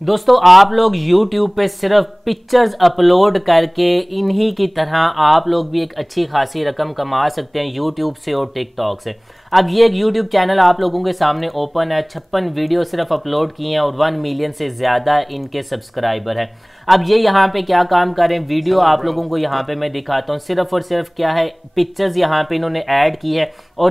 दोस्तों, आप लोग YouTube पे सिर्फ़ पिक्चर्स अपलोड करके इन्हीं की तरह आप लोग भी एक अच्छी खासी रकम कमा सकते हैं YouTube से और TikTok से। अब ये एक YouTube चैनल आप लोगों के सामने ओपन है। छप्पन वीडियो सिर्फ़ अपलोड किए हैं और वन मिलियन से ज़्यादा इनके सब्सक्राइबर हैं। अब ये यहाँ पे क्या काम कर? रहे हैं वीडियो आप लोगों को यहाँ पे मैं दिखाता हूँ। सिर्फ़ और सिर्फ़ क्या है? पिक्चर्स यहाँ पे इन्होंने ऐड की है और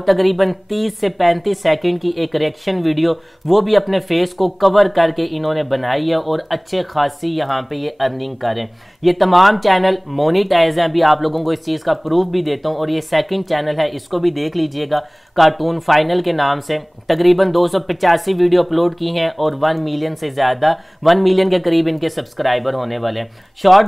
तकरीबन 30 से 35 सेकंड की एक रिएक्शन वीडियो वो भी अपने फेस को कवर करके इन्होंने बनाई है और अच्छे खासी यहाँ पे ये अर्निंग कर। रहे हैं ये तमाम चैनल मोनिटाइज हैं। अभी आप लोगों को इस चीज़ का प्रूफ भी देता हूँ और ये सेकेंड चैनल है। इसको भी देख लीजिएगा। कार्टून फाइनल के नाम से तकरीबन दो सौ पचासी वीडियो अपलोड की हैं और वन मिलियन से ज़्यादा वन मिलियन के करीब इनके सब्सक्राइबर होने वाले हैं। शॉर्ट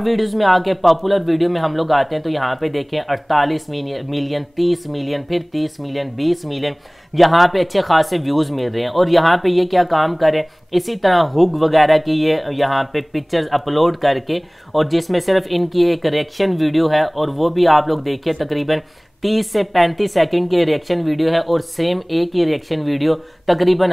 वीडियोस में आके पॉपुलर वीडियो में हम लोग आते हैं तो यहाँ पे देखें 48 मिलियन 30 मिलियन, फिर 30 मिलियन 20 मिलियन, यहाँ पे अच्छे खासे व्यूज़ मिल रहे हैं। और यहाँ पे ये क्या काम करें, इसी तरह हुक वगैरह की ये, यहाँ पे पिक्चर्स अपलोड करके, और जिसमें सिर्फ़ इनकी एक रिएक्शन वीडियो है, और वो भी आप लोग देखिए, तकरीबन 30 से 35 सेकंड की रिएक्शन वीडियो है और सेम एक ही रिएक्शन वीडियो तकरीबन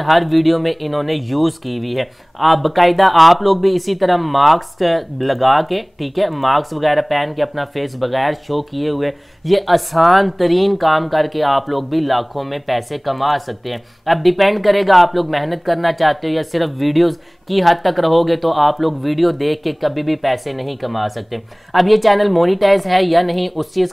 हर वीडियो में इन्होंने यूज़ की हुई है। आप बाकायदा आप लोग भी इसी तरह मार्क्स लगा के, ठीक है मार्क्स वगैरह पहन के अपना फेस बगैर शो किए हुए ये आसान तरीन काम करके आप लोग भी लाखों में पैसे कमा सकते हैं। अब डिपेंड करेगा आप लोग मेहनत करना चाहते हो या सिर्फ़ वीडियोज़ की हद तक रहोगे तो आप लोग वीडियो देख के कभी भी पैसे नहीं कमा सकते। अब ये चैनल मोनिटाइज है या नहीं, उस चीज़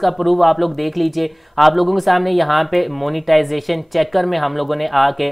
का प्रूफ आप लोग देख लीजिए। आप लोगों के सामने यहाँ पे मोनिटाइजेशन चेकर में हम लोगों ने आके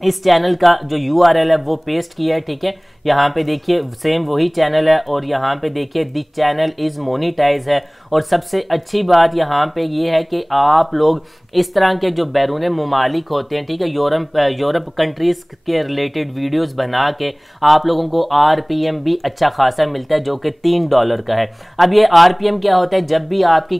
इस चैनल का जो यूआरएल है, वो पेस्ट किया है, ठीक है? यहाँ पे देखिए सेम वही चैनल है और यहाँ पे देखिए दिस चैनल इज़ मोनिटाइज है। और सबसे अच्छी बात यहाँ पे ये है कि आप लोग इस तरह के जो बैरून ममालिक होते हैं, ठीक है? यूरोप यूरोप कंट्रीज़ के रिलेटेड वीडियोस बना के आप लोगों को आरपीएम भी अच्छा खासा मिलता है, जो कि तीन डॉलर का है। अब ये आरपीएम क्या होता है? जब भी आपकी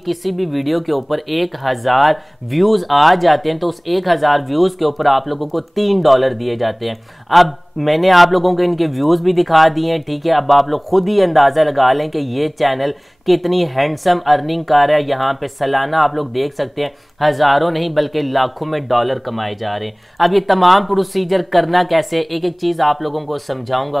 किसी भी वीडियो के ऊपर एक हज़ार व्यूज़ आ जाते हैं तो उस एक हज़ार व्यूज़ के ऊपर आप लोगों को तीन डॉलर दिए जाते हैं। अब मैंने आप लोगों को इनके व्यूज़ भी दिखा दिए हैं, ठीक है? अब आप लोग खुद ही अंदाज़ा लगा लें कि ये चैनल कितनी हैंडसम अर्निंग कर रहा है। यहाँ पे सालाना आप लोग देख सकते हैं, हज़ारों नहीं बल्कि लाखों में डॉलर कमाए जा रहे हैं। अब ये तमाम प्रोसीजर करना कैसे एक एक चीज़ आप लोगों को समझाऊँगा।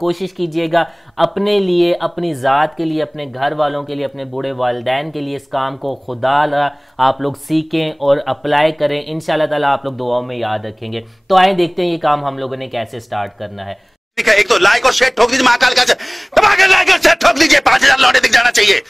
कोशिश कीजिएगा अपने लिए, अपनी ज़ात के लिए, अपने घर वालों के लिए, अपने बूढ़े वालदेन के लिए इस काम को खुदा आप लोग सीखें और अप्लाई करें। इन ताला आप लोग दुआओं में याद रखेंगे। तो आए देखते हैं ये काम हम लोगों ने कैसे स्टार्ट करना है। एक तो लाइक और शेयर ठोक दीजिए महाकाल का लाइक और शेयर ठोक दीजिए पाँच हज़ार लौटे दिख जाना चाहिए।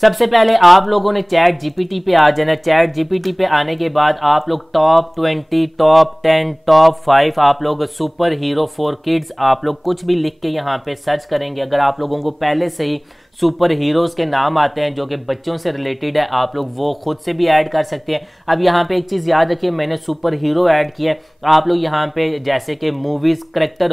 सबसे पहले आप लोगों ने चैट जीपीटी पे आ जाना। चैट जीपीटी पे आने के बाद आप लोग top twenty top ten top five आप लोग सुपर हीरो फॉर किड्स आप लोग कुछ भी लिख के यहाँ पे सर्च करेंगे। अगर आप लोगों को पहले से ही सुपर हीरोज़ के नाम आते हैं जो कि बच्चों से रिलेटेड है। आप लोग वो खुद से भी ऐड कर सकते हैं। अब यहाँ पे एक चीज़ याद रखिए, मैंने सुपर हीरो ऐड किया है। आप लोग यहाँ पे जैसे कि मूवीज़ करेक्टर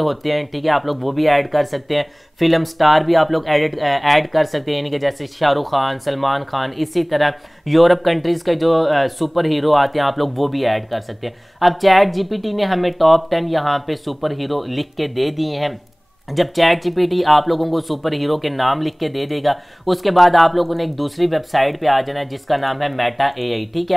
होते हैं, ठीक है, आप लोग वो भी ऐड कर सकते हैं। फ़िल्म स्टार भी आप लोग एडिट ऐड कर सकते हैं। यानी कि जैसे शाहरुख खान, सलमान खान, इसी तरह यूरोप कंट्रीज़ के जो सुपर हीरो आते हैं, आप लोग वो भी ऐड कर सकते हैं। अब चैट जीपीटी ने हमें टॉप टेन यहाँ पे सुपर हीरो लिख के दे दिए हैं। जब चैट जीपीटी आप लोगों को सुपर हीरो के नाम लिख के दे देगा, उसके बाद आप लोगों ने एक दूसरी वेबसाइट पे आ जाना है, जिसका नाम है मेटा एआई ठीक है?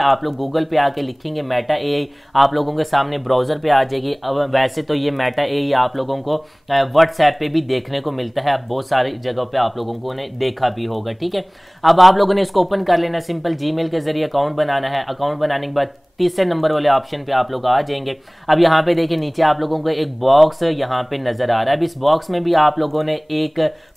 आप लोग गूगल पे आके लिखेंगे मेटा एआई आप लोगों के सामने ब्राउज़र पे आ जाएगी। अब वैसे तो ये मेटा एआई आप लोगों को व्हाट्सएप पे भी देखने को मिलता है। बहुत सारी जगह पर आप लोगों को ने देखा भी होगा, ठीक है? अब आप लोगों ने इसको ओपन कर लेना। सिंपल जी के ज़रिए अकाउंट बनाना है। अकाउंट बनाने के बाद तीसरे नंबर वाले ऑप्शन पे आप लोग आ जाएँगे। अब यहाँ पे देखिए, नीचे आप लोगों को एक बॉक्स यहाँ पे नज़र आ रहा है। अब इस बॉक्स में भी आप लोगों ने एक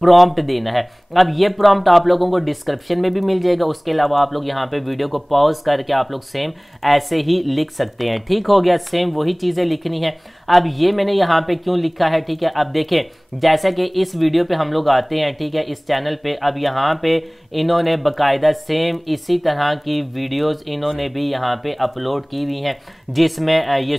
प्रॉम्प्ट देना है। अब ये प्रॉम्प्ट आप लोगों को डिस्क्रिप्शन में भी मिल जाएगा। उसके अलावा आप लोग यहाँ पे वीडियो को पॉज करके आप लोग सेम ऐसे ही लिख सकते हैं। ठीक हो गया सेम वही चीज़ें लिखनी है। अब ये मैंने यहाँ पे क्यों लिखा है, ठीक है? अब देखें जैसा कि इस वीडियो पे हम लोग आते हैं, ठीक है, इस चैनल पे, अब यहाँ पे इन्होंने बकायदा सेम इसी तरह की वीडियोस इन्होंने भी यहाँ पे अपलोड की हुई हैं, जिसमें ये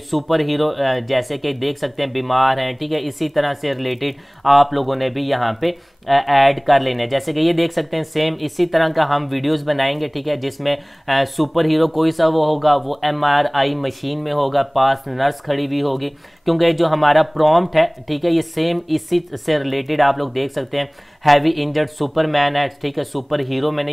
सुपर हीरो जैसे कि देख सकते हैं, बीमार हैं, ठीक है, इसी तरह से रिलेटेड आप लोगों ने भी यहाँ पे ऐड कर लेने जैसे कि ये देख सकते हैं सेम इसी तरह का हम वीडियोस बनाएँगे, ठीक है, जिसमें सुपर हीरो कोई सा वो होगा, वो एमआरआई मशीन में होगा, पास नर्स खड़ी हुई होगी, क्योंकि जो हमारा प्रॉम्प्ट है, ठीक है, ये सेम इसी से रिलेटेड आप लोग देख सकते हैं हैवी इंजर्ड सुपरमैन है, ठीक है सुपर हीरो मैंने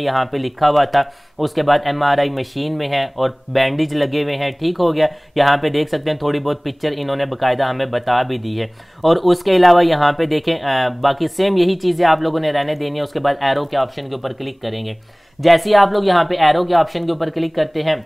यहाँ पे लिखा हुआ था, उसके बाद एमआरआई मशीन में है, और बैंडेज लगे हुए हैं। ठीक हो गया। यहाँ पे देख सकते हैं थोड़ी बहुत पिक्चर इन्होंने बकायदा हमें बता भी दी है। और उसके अलावा यहाँ पे देखें आ, बाकी सेम यही चीज़ें आप लोगों ने रहने देनी है। उसके बाद एरो के ऑप्शन के ऊपर क्लिक करेंगे। जैसे ही आप लोग यहाँ पे एरो के ऑप्शन के ऊपर क्लिक करते हैं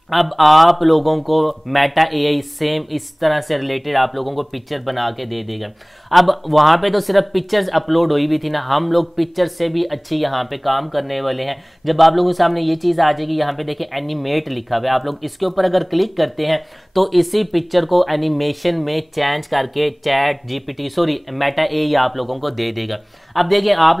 अब आप लोगों को मेटा एआई सेम इस तरह से रिलेटेड आप लोगों को पिक्चर बना के दे देगा। अब वहाँ पे तो सिर्फ़ पिक्चर्स अपलोड हुई भी थी ना, हम लोग पिक्चर से भी अच्छी यहाँ पे काम करने वाले हैं। जब आप लोगों के सामने ये चीज़ आ जाएगी, यहाँ पे देखिए एनिमेट लिखा हुआ है। आप लोग इसके ऊपर अगर क्लिक करते हैं तो इसी पिक्चर को एनिमेशन में चेंज करके chat GPT sorry Meta AI आप लोगों को दे देगा। अब देखिए, आप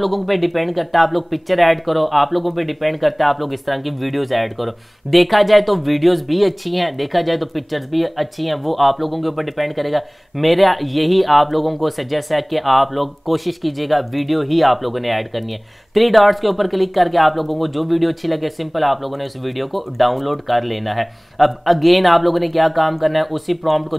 लोगों पे डिपेंड करता है आप लोग पिक्चर ऐड करो, आप लोगों पे डिपेंड करता है आप लोग इस तरह की वीडियोस ऐड करो। देखा जाए तो वीडियोस भी अच्छी हैं, देखा जाए तो पिक्चर्स भी अच्छी हैं, वो आप लोगों के ऊपर डिपेंड करेगा। मेरा यही आप लोगों को सजेस्ट है कि आप लोग कोशिश कीजिएगा, वीडियो ही आप लोगों ने ऐड करनी है। थ्री डॉट्स के ऊपर क्लिक करके आप लोगों को जो वीडियो अच्छी लगे सिंपल आप लोगों ने उस वीडियो को डाउनलोड कर लेना है। अब अगेन आप लोगों ने क्या काम करना है, उसी प्रॉम्प्ट को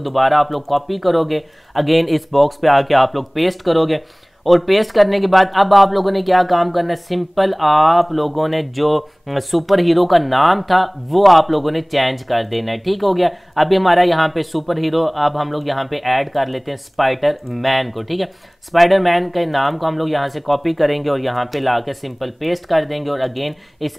दोबारा आप लोग कॉपी करोगे। अगेन इस बॉक्स पे आके आप लोग पेस्ट करोगे। और पेस्ट करने के बाद अब आप लोगों ने क्या काम करना है? सिंपल आप लोगों ने जो सुपर हीरो का नाम था, वो आप लोगों ने चेंज कर देना है। ठीक हो गया? अभी हमारा यहाँ पे सुपर हीरो अब हम लोग यहाँ पे ऐड कर लेते हैं स्पाइडर मैन को। ठीक है? स्पाइडर मैन के नाम को हम लोग यहाँ से कॉपी करेंगे और यहाँ पे ला सिंपल पेस्ट कर देंगे और अगेन इस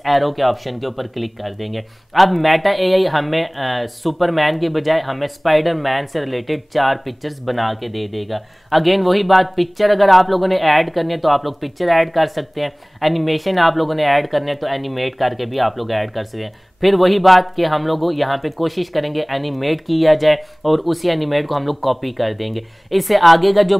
एरो के ऑप्शन के ऊपर क्लिक कर देंगे। अब मेटा एआई हमें सुपर मैन की बजाय हमें स्पाइडर मैन से रिलेटेड चार पिक्चर्स बना के दे देगा। अगेन वही बात पिक्चर अगर आप लोगों ने ऐड करनी है तो आप लोग पिक्चर ऐड कर सकते हैं। एनिमेशन आप लोगों ने ऐड करने है तो एनिमेट करके भी आप लोग ऐड कर सकते हैं। फिर वही बात कि हम लोग यहाँ पे कोशिश करेंगे एनिमेट किया जाए और उसी एनिमेट को हम लोग कॉपी कर देंगे। इससे आगे का जो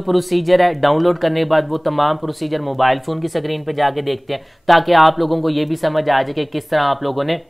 प्रोसीजर है डाउनलोड करने के बाद वो तमाम प्रोसीजर मोबाइल फ़ोन की स्क्रीन पर जाके देखते हैं, ताकि आप लोगों को ये भी समझ आ जाए कि किस तरह आप लोगों ने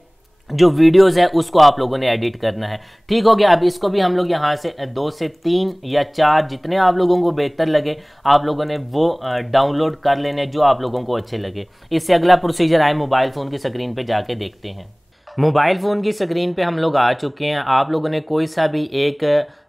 जो वीडियोस है उसको आप लोगों ने एडिट करना है। ठीक हो गया, अब इसको भी हम लोग यहाँ से दो से तीन या चार जितने आप लोगों को बेहतर लगे, आप लोगों ने वो डाउनलोड कर लेने जो आप लोगों को अच्छे लगे। इससे अगला प्रोसीजर आए मोबाइल फ़ोन की स्क्रीन पे जाके देखते हैं। मोबाइल फ़ोन की स्क्रीन पे हम लोग आ चुके हैं। आप लोगों ने कोई सा भी एक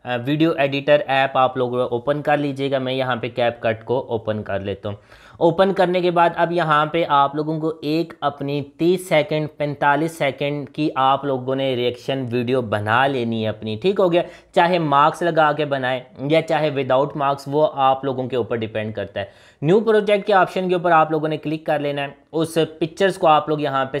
वीडियो एडिटर ऐप आप लोग ओपन कर लीजिएगा। मैं यहाँ पे कैप कट को ओपन कर लेता हूँ। ओपन करने के बाद अब यहाँ पे आप लोगों को एक अपनी 30 सेकंड 45 सेकंड की आप लोगों ने रिएक्शन वीडियो बना लेनी है अपनी, ठीक हो गया? चाहे मार्क्स लगा के बनाए या चाहे विदाउट मार्क्स वो आप लोगों के ऊपर डिपेंड करता है। न्यू प्रोजेक्ट के ऑप्शन के ऊपर आप लोगों ने क्लिक कर लेना है। उस पिक्चर्स को आप लोग यहाँ पे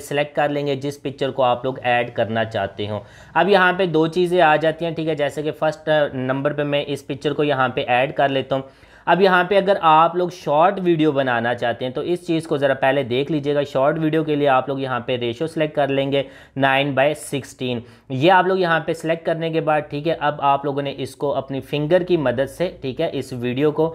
सिलेक्ट कर लेंगे, जिस पिक्चर को आप लोग ऐड करना चाहते हो। अब यहाँ पे दो चीज़ें आ जाती हैं, ठीक है? जैसे कि फ़र्स्ट नंबर पे मैं इस पिक्चर को यहाँ पे ऐड कर लेता हूँ। अब यहाँ पे अगर आप लोग शॉर्ट वीडियो बनाना चाहते हैं तो इस चीज़ को ज़रा पहले देख लीजिएगा। शॉर्ट वीडियो के लिए आप लोग यहाँ पे रेशो सेलेक्ट कर लेंगे नाइन बाय सिक्सटीन ये आप लोग यहाँ पे सेलेक्ट करने के बाद, ठीक है, अब आप लोगों ने इसको अपनी फिंगर की मदद से, ठीक है, इस वीडियो को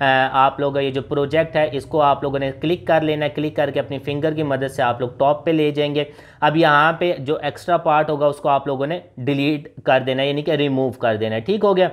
आप लोग ये जो प्रोजेक्ट है, इसको आप लोगों ने क्लिक कर लेना है। क्लिक करके अपनी फिंगर की मदद से आप लोग टॉप पर ले जाएँगे। अब यहाँ पर जो एक्स्ट्रा पार्ट होगा, उसको आप लोगों ने डिलीट कर देना यानी कि रिमूव कर देना ठीक हो गया?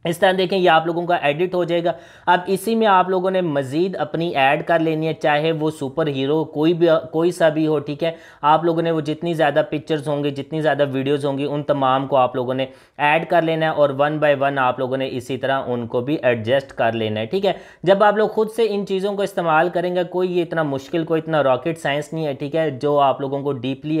इस तरह देखें, ये आप लोगों का एडिट हो जाएगा। अब इसी में आप लोगों ने मज़ीद अपनी ऐड कर लेनी है, चाहे वो सुपर हीरो कोई भी, कोई सा भी हो, ठीक है? आप लोगों ने वो जितनी ज़्यादा पिक्चर्स होंगी, जितनी ज़्यादा वीडियोस होंगी, उन तमाम को आप लोगों ने ऐड कर लेना है और वन बाय वन आप लोगों ने इसी तरह उनको भी एडजस्ट कर लेना है, ठीक है? जब आप लोग खुद से इन चीज़ों को इस्तेमाल करेंगे, कोई ये इतना मुश्किल, कोई इतना रॉकेट साइंस नहीं है, ठीक है? जो आप लोगों को डीपली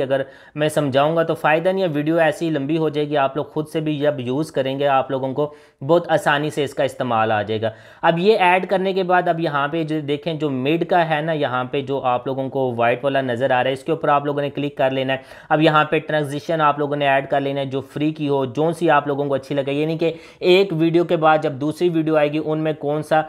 अगर मैं समझाऊँगा तो फ़ायदा नहीं है, वीडियो ऐसी लंबी हो जाएगी, आप लोग खुद से भी जब यूज़ करेंगे, आप लोगों को बहुत आसानी से इसका इस्तेमाल आ जाएगा। अब ये ऐड करने के बाद अब यहाँ पे जो देखें, जो मिड का है ना, यहाँ पे जो आप लोगों को वाइट वाला नज़र आ रहा है, इसके ऊपर आप लोगों ने क्लिक कर लेना है। अब यहाँ पे ट्रांजिशन आप लोगों ने ऐड कर लेना है, जो फ्री की हो, जो सी आप लोगों को अच्छी लगे। यानी कि एक वीडियो के बाद जब दूसरी वीडियो आएगी, उनमें कौन सा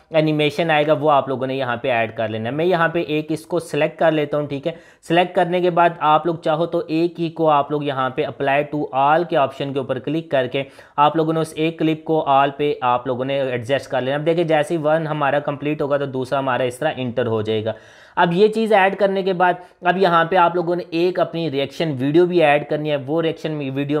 एनिमेशन आएगा, वो आप लोगों ने यहाँ पर ऐड कर लेना है। मैं यहाँ पर एक इसको सिलेक्ट कर लेता हूँ, ठीक है? सिलेक्ट करने के बाद आप लोग चाहो तो एक ही को आप लोग यहाँ पे अप्लाई टू ऑल के ऑप्शन के ऊपर क्लिक करके आप लोगों ने उस एक क्लिप को ऑल पे आप लोगों ने एडजस्ट कर लेना। अब देखिए जैसे ही वन हमारा कंप्लीट होगा तो दूसरा हमारा इस तरह इंटर हो जाएगा। अब ये चीज़ ऐड करने के बाद अब यहाँ पे आप लोगों ने एक अपनी रिएक्शन वीडियो भी ऐड करनी है। वो रिएक्शन वीडियो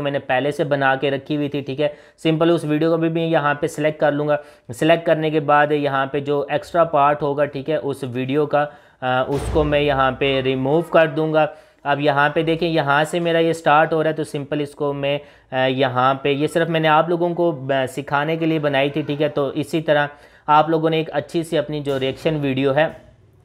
मैंने पहले से बना के रखी हुई थी ठीक है? सिंपल उस वीडियो को भी मैं यहाँ पे सिलेक्ट कर लूँगा। सिलेक्ट करने के बाद यहाँ पे जो एक्स्ट्रा पार्ट होगा ठीक है उस वीडियो का आ, उसको मैं यहाँ पे रिमूव कर दूँगा। अब यहाँ पे देखें, यहाँ से मेरा ये स्टार्ट हो रहा है तो सिंपल इसको मैं यहाँ पे, ये सिर्फ़ मैंने आप लोगों को सिखाने के लिए बनाई थी, ठीक है? तो इसी तरह आप लोगों ने एक अच्छी सी अपनी जो रिएक्शन वीडियो है,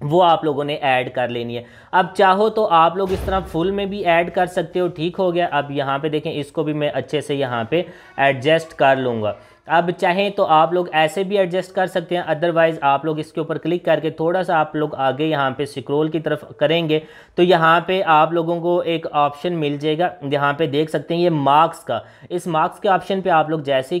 वो आप लोगों ने ऐड कर लेनी है। अब चाहो तो आप लोग इस तरह फुल में भी ऐड कर सकते हो, ठीक हो गया। अब यहाँ पे देखें, इसको भी मैं अच्छे से यहाँ पे एडजस्ट कर लूँगा। अब चाहें तो आप लोग ऐसे भी एडजस्ट कर सकते हैं अदरवाइज़ आप लोग इसके ऊपर क्लिक करके थोड़ा सा आप लोग आगे यहाँ पे स्क्रॉल की तरफ़ करेंगे तो यहाँ पे आप लोगों को एक ऑप्शन मिल जाएगा। यहाँ पे देख सकते हैं ये मार्क्स का। इस मार्क्स के ऑप्शन पे आप लोग जैसे ही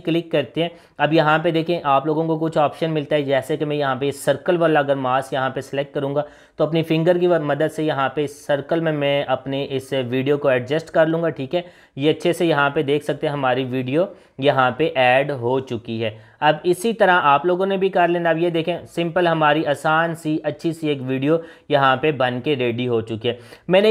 क्लिक करते हैं, अब यहाँ पे देखें आप लोगों को कुछ ऑप्शन मिलता है, जैसे कि मैं यहाँ पे सर्कल वाला अगर मार्क्स यहाँ पे सिलेक्ट करूँगा तो अपनी फिंगर की मदद से यहाँ पे सर्कल में मैं अपने इस वीडियो को एडजस्ट कर लूँगा, ठीक है? ये अच्छे से यहाँ पे देख सकते हैं हमारी वीडियो यहाँ पे ऐड हो चुकी है। अब इसी तरह आप लोगों ने भी कर लेना। अब ये देखें, सिंपल हमारी आसान सी, अच्छी सी एक वीडियो यहाँ पे बन के रेडी हो चुकी है। मैंने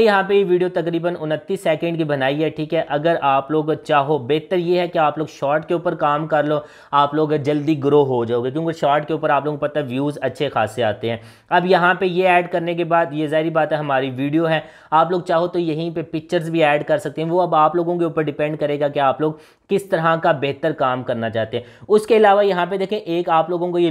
यहाँ पे ये वीडियो तकरीबन उनतीस सेकंड की बनाई है, ठीक है? अगर आप लोग चाहो, बेहतर ये है कि आप लोग शॉर्ट के ऊपर काम कर लो, आप लोग जल्दी ग्रो हो जाओगे, क्योंकि शॉर्ट के ऊपर आप लोगों को पता है व्यूज़ अच्छे खासे आते हैं। अब यहाँ पर ये ऐड करने के बाद, ये ज़ाहरी बात है, हमारी वीडियो है। आप लोग चाहो तो यहीं पर पिक्चर्स भी ऐड कर सकते हैं। वो अब आप लोगों के ऊपर डिपेंड करेगा कि आप लोग किस तरह का बेहतर काम करना चाहते हैं। उसके अलावा यहाँ पे देखें, एक आप लोगों को ये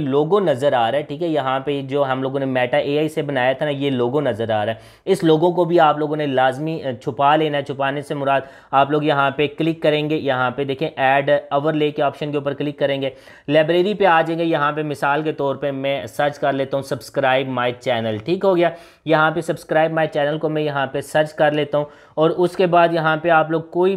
लोगो नज़र आ रहा है, ठीक है? यहाँ पे जो हम लोगों ने मेटा एआई से बनाया था ना, ये लोगो नज़र आ रहा है। इस लोगो को भी आप लोगों ने लाजमी छुपा लेना है। छुपाने से मुराद आप लोग यहाँ पे क्लिक करेंगे। यहाँ पे देखें ऐड अवर ले के ऑप्शन के ऊपर क्लिक करेंगे। लाइब्रेरी पर आ जाएँगे। यहाँ पर मिसाल के तौर पर मैं सर्च कर लेता हूँ सब्सक्राइब माई चैनल ठीक हो गया? यहाँ पर सब्सक्राइब माई चैनल को मैं यहाँ पर सर्च कर लेता हूँ। और उसके बाद यहाँ पर आप लोग कोई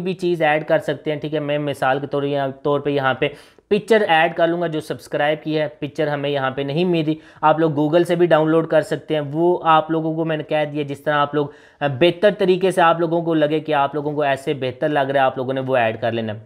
भी चीज़ ऐड कर सकते हैं, ठीक है? मैं मिसाल के तौर तौर पे यहाँ पे पिक्चर ऐड कर लूँगा जो सब्सक्राइब की है। पिक्चर हमें यहाँ पे नहीं मिली। आप लोग गूगल से भी डाउनलोड कर सकते हैं। वो आप लोगों को मैंने कह दिया, जिस तरह आप लोग बेहतर तरीके से आप लोगों को लगे कि आप लोगों को ऐसे बेहतर लग रहा है, आप लोगों ने वो ऐड कर लेना।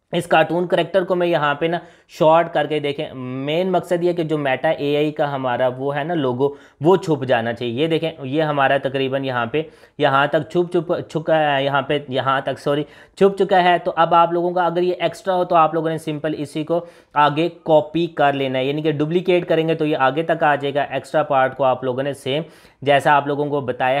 इस कार्टून करेक्टर को मैं यहाँ पे ना शॉर्ट करके देखें, मेन मकसद ये कि जो मेटा एआई का हमारा वो है ना लोगो, वो छुप जाना चाहिए। ये देखें, ये हमारा तकरीबन यहाँ पे, यहाँ तक छुप छुप चुका है, यहाँ पे, यहाँ तक सॉरी छुप चुका है। तो अब आप लोगों का अगर ये एक्स्ट्रा हो तो आप लोगों ने सिंपल इसी को आगे कॉपी कर लेना है। यानी कि डुप्लीकेट करेंगे तो ये आगे तक आ जाएगा। एक्स्ट्रा पार्ट को आप लोगों ने सेम जैसा आप लोगों को बताया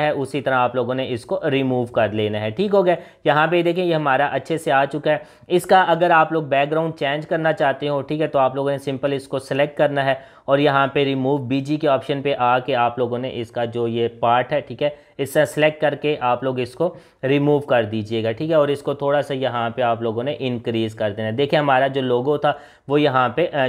है, उसी तरह आप लोगों ने इसको रिमूव कर लेना है। ठीक हो गया? यहाँ पे देखें ये हमारा अच्छे से आ चुका है। इसका अगर आप लोग बैकग्राउंड चेंज करना चाहते हो, ठीक है तो आप लोगों ने सिंपल इसको सेलेक्ट करना है। और यहाँ पे रिमूव बीजी के ऑप्शन पे आके आप लोगों ने इसका जो ये पार्ट है, ठीक है, इससे सेलेक्ट करके आप लोग इसको रिमूव कर दीजिएगा, ठीक है, और इसको थोड़ा सा यहाँ पे आप लोगों ने इंक्रीज़ कर देना देखिए, हमारा जो लोगो था, वो यहाँ पे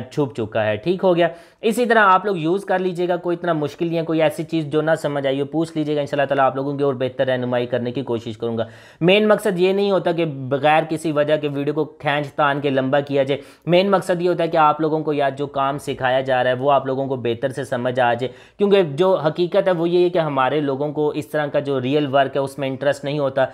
छुप चुका है, ठीक हो गया। इसी तरह आप लोग यूज़ कर लीजिएगा, कोई इतना मुश्किल नहीं है, कोई ऐसी चीज़ जो ना समझ आई हो, पूछ लीजिएगा इन ताला आप लोगों की और बेहतर रहनुमाई करने की कोशिश करूँगा। मेन मकसद ये नहीं होता कि बगैर किसी वजह के वीडियो को खींच तान के लंबा किया जाए। मेन मकसद ये होता है कि आप लोगों को या जो काम सिखाया जा रहा है, वो आप लोगों को बेहतर से समझ आ जाए क्योंकि जो हकीकत है वो ये है कि हमारे लोगों को इस तरह का जो रियल वर्क है उसमें इंटरेस्ट नहीं होता।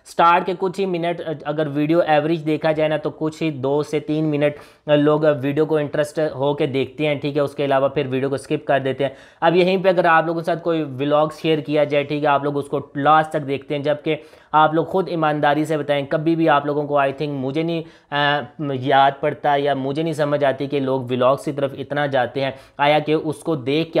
स्टार्ट के कुछ ही मिनट अगर वीडियो एवरेज देखा जाए ना तो कुछ ही दो से तीन मिनट लोग वीडियो को इंटरेस्ट होकर देखते हैं ठीक है? उसके अलावा फिर वीडियो को स्किप कर देते हैं। अब यहीं पर अगर आप लोगों के साथ कोई व्लॉग शेयर किया जाए ठीक है? आप लोग उसको लास्ट तक देखते हैं जबकि आप लोग खुद ईमानदारी से बताएँ कभी भी आप लोगों को आई थिंक मुझे नहीं आ, याद पड़ता या मुझे नहीं समझ आती कि लोग व्लॉग्स की तरफ़ इतना जाते हैं। आया कि उसको देख के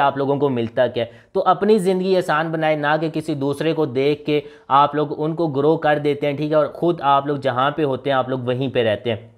आप लोगों को मिलता क्या? तो अपनी ज़िंदगी आसान बनाए, ना कि किसी दूसरे को देख के आप लोग उनको ग्रो कर देते हैं, ठीक है? और ख़ुद आप लोग जहाँ पर होते हैं, आप लोग वहीं पर रहते हैं।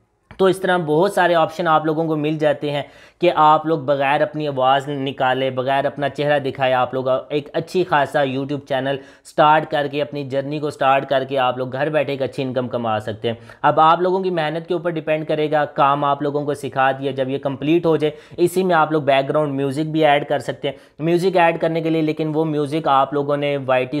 तो इस तरह बहुत सारे ऑप्शन आप लोगों को मिल जाते हैं कि आप लोग बग़ैर अपनी आवाज़ निकाले, बग़ैर अपना चेहरा दिखाए आप लोग एक अच्छी खासा यूट्यूब चैनल स्टार्ट करके, अपनी जर्नी को स्टार्ट करके आप लोग घर बैठे एक अच्छी इनकम कमा सकते हैं। अब आप लोगों की मेहनत के ऊपर डिपेंड करेगा, काम आप लोगों को सिखा दिया, जब ये कंप्लीट हो जाए, इसी में आप लोग बैकग्राउंड म्यूज़िक भी ऐड कर सकते हैं। म्यूज़िक ऐड करने के लिए, लेकिन वो म्यूज़िक आप लोगों ने YT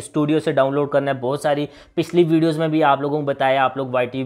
स्टूडियो से डाउनलोड करना है। बहुत सारी पिछली वीडियोज़ में भी आप लोगों को बताया आप लोग YT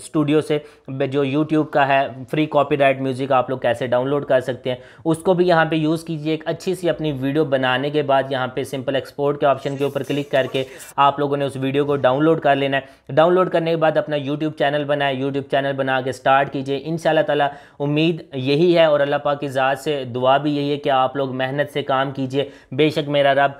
स्टूडियो से, जो यूट्यूब का है फ्री कॉपी म्यूज़िक आप लोग कैसे डाउनलोड कर सकते हैं। उसको भी यहाँ पे यूज़ कीजिए। एक अच्छी सी अपनी वीडियो बनाने के बाद यहाँ पे सिंपल एक्सपोर्ट के ऑप्शन के ऊपर क्लिक करके आप लोगों ने उस वीडियो को डाउनलोड कर लेना है। डाउनलोड करने के बाद अपना यूट्यूब चैनल बनाए। यूट्यूब चैनल बना के स्टार्ट कीजिए। इन ताला उम्मीद यही है और अल्लाह पाक की ज़ात से दुआ भी यही है कि आप लोग मेहनत से काम कीजिए। बेशक मेरा रब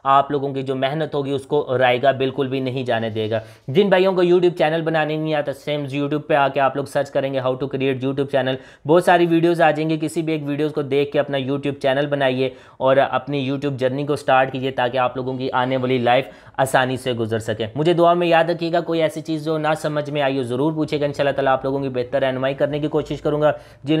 आप लोगों की जो मेहनत होगी उसको रायगा बिल्कुल भी नहीं जाने देगा। जिन भाइयों को यूट्यूब चैनल बनाने नहीं आता सेम यूट्यूब पर आके आप लोग सर्च करेंगे how to create YouTube channel बहुत सारी वीडियोज़ आ जाएँगी। किसी भी एक वीडियोज़ को देख के अपना यूट्यूब चैनल बनाइए और अपनी यूट्यूब जर्नी को स्टार्ट कीजिए ताकि आप लोगों की आने वाली लाइफ आसानी से गुजर सके। मुझे दुआ में याद रखिएगा, कोई ऐसी चीज़ जो ना समझ में आई हो ज़रूर पूछेगा। इन ताला आप लोगों की बेहतर रहनुमाई करने की कोशिश करूँगा। जिन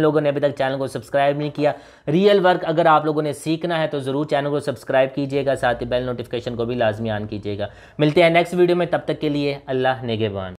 लोगों ने अभी तक चैनल को सब्सक्राइब नहीं किया, रियल वर्क अगर आप लोगों ने सीखना है तो ज़रूर चैनल को सब्सक्राइब कीजिएगा, साथ ही बेल नोटिफिकेशन को भी लाजमी ऑन कीजिएगा। मिलते हैं नेक्स्ट वीडियो में, तब तक के लिए अल्लाह नेगेबान।